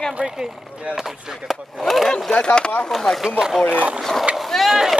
shaking. Yeah, it's just shaking. Fuck it. That's, that's how from my Goomba board is.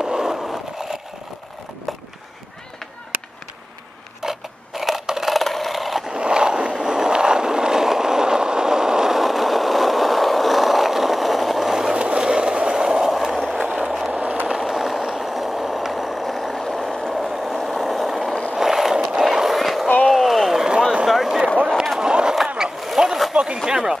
Camera,